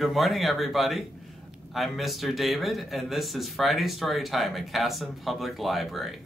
Good morning, everybody. I'm Mr. David, and this is Friday Story Time at Kasson Public Library.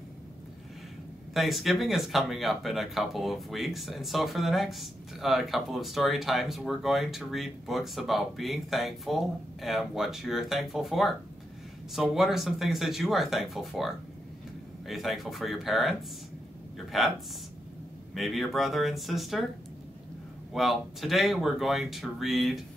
Thanksgiving is coming up in a couple of weeks, and so for the next uh, couple of story times, we're going to read books about being thankful and what you're thankful for. So, what are some things that you are thankful for? Are you thankful for your parents, your pets, maybe your brother and sister? Well, today we're going to read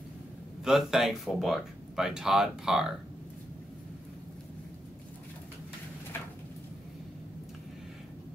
The Thankful Book by Todd Parr.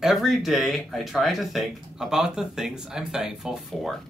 Every day I try to think about the things I'm thankful for.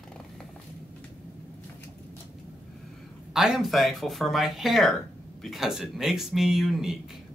I am thankful for my hair because it makes me unique.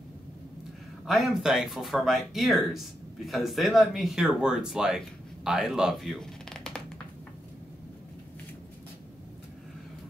I am thankful for my ears because they let me hear words like, I love you.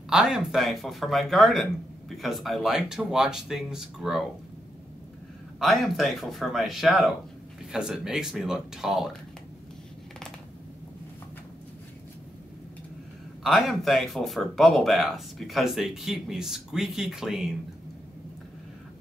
I am thankful for my garden because I like to watch things grow. I am thankful for my shadow because it makes me look taller. I am thankful for bubble baths because they keep me squeaky clean.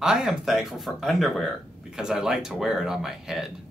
I am thankful for underwear because I like to wear it on my head.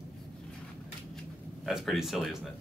That's pretty silly, isn't it?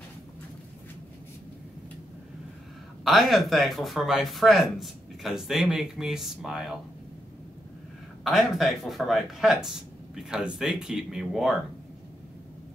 I am thankful for my friends because they make me smile. I am thankful for my pets because they keep me warm.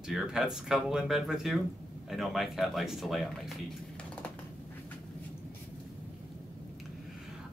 Do your pets cuddle in bed with you? I know my cat likes to lay on my feet.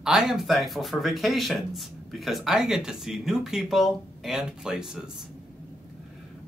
I am thankful for vacations because I get to see new people and places.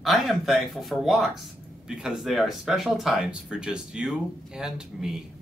I am thankful for walks because they are special times for just you and me.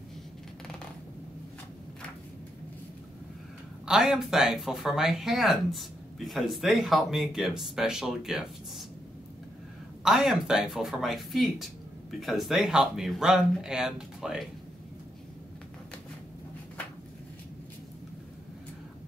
I am thankful for my hands because they help me give special gifts. I am thankful for my feet because they help me run and play.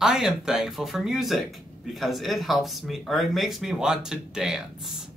I am thankful for music because it helps me or it makes me want to dance.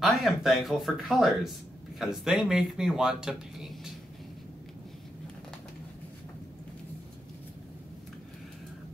I am thankful for colors because they make me want to paint.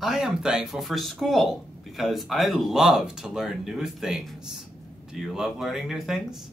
I am thankful for school because I love to learn new things. Do you love learning new things?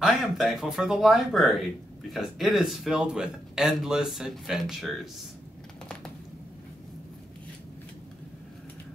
I am thankful for the library because it is filled with endless adventures.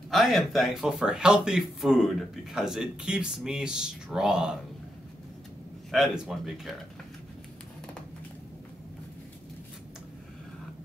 I am thankful for healthy food because it keeps me strong. That is one big carrot.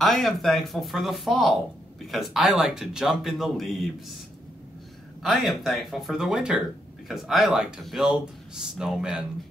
I am thankful for the fall because I like to jump in the leaves. I am thankful for the winter because I like to build snowmen.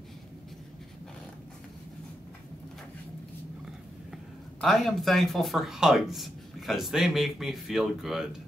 I am thankful for hugs because they make me feel good.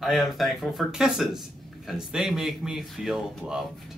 I am thankful for kisses because they make me feel loved.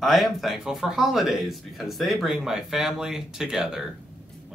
I am thankful for holidays because they bring my family together.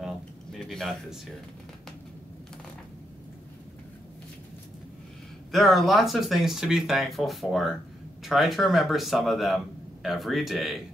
Well, maybe not this year. There are lots of things to be thankful for. Try to remember some of them every day.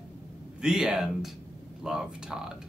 The end. Love, Todd.